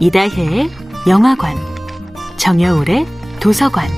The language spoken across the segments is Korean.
이다혜의 영화관, 정여울의 도서관.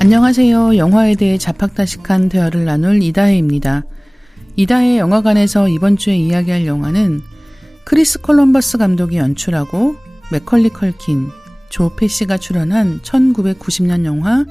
안녕하세요. 영화에 대해 잡학다식한 대화를 나눌 이다혜입니다. 이다혜 영화관에서 이번 주에 이야기할 영화는 크리스 콜럼버스 감독이 연출하고 맥컬리 컬킨, 조 페시가 출연한 1990년 영화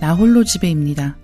나홀로 집에입니다.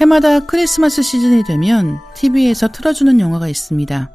해마다 크리스마스 시즌이 되면 TV에서 틀어주는 영화가 있습니다.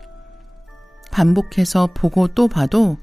반복해서 보고 또 봐도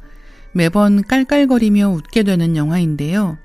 매번 깔깔거리며 웃게 되는 영화인데요.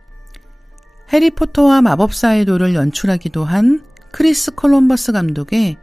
해리포터와 마법사의 돌을 연출하기도 한 크리스 콜럼버스 감독의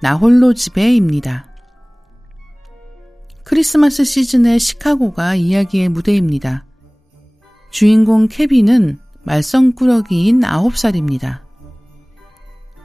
나홀로 집에입니다. 크리스마스 시즌의 시카고가 이야기의 무대입니다. 주인공 케빈은 말썽꾸러기인 9살입니다.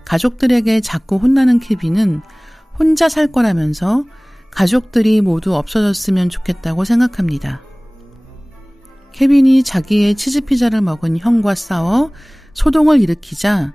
가족들에게 자꾸 혼나는 케빈은 혼자 살 거라면서 가족들이 모두 없어졌으면 좋겠다고 생각합니다. 케빈이 자기의 치즈피자를 먹은 형과 싸워 소동을 일으키자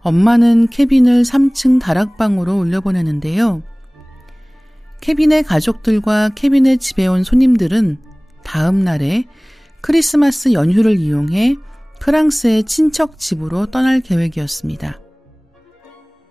엄마는 케빈을 3층 다락방으로 올려보내는데요. 케빈의 가족들과 케빈의 집에 온 손님들은 다음 날에 크리스마스 연휴를 이용해 프랑스의 친척 집으로 떠날 계획이었습니다.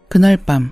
그날 밤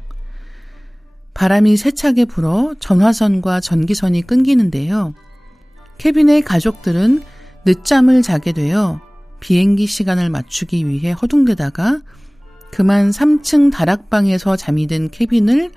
바람이 세차게 불어 전화선과 전기선이 끊기는데요. 케빈의 가족들은 늦잠을 자게 되어 비행기 시간을 맞추기 위해 허둥대다가 그만 3층 다락방에서 잠이 든 케빈을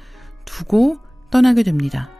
두고 떠나게 됩니다.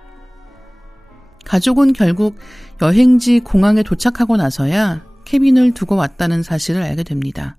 가족은 결국 여행지 공항에 도착하고 나서야 케빈을 두고 왔다는 사실을 알게 됩니다.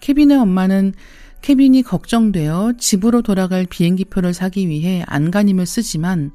케빈의 엄마는 케빈이 걱정되어 집으로 돌아갈 비행기표를 사기 위해 안간힘을 쓰지만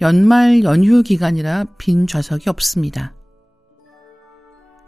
연말 연휴 기간이라 빈 좌석이 없습니다.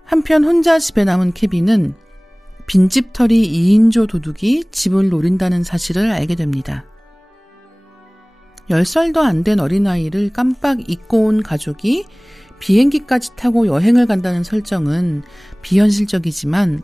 한편 혼자 집에 남은 케빈은 빈집털이 2인조 도둑이 집을 노린다는 사실을 알게 됩니다. 10살도 안 된 어린아이를 깜빡 잊고 온 가족이 비행기까지 타고 여행을 간다는 설정은 비현실적이지만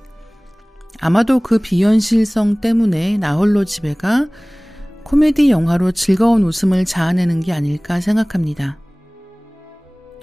아마도 그 비현실성 때문에 나홀로 집에가 코미디 영화로 즐거운 웃음을 자아내는 게 아닐까 생각합니다.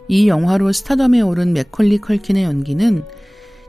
이 영화로 스타덤에 오른 맥컬리 컬킨의 연기는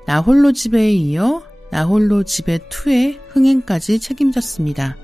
나홀로 집에에 이어 나홀로 집에 2의 흥행까지 책임졌습니다.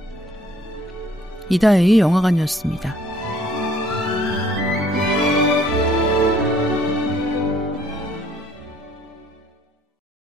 이다혜의 영화관이었습니다.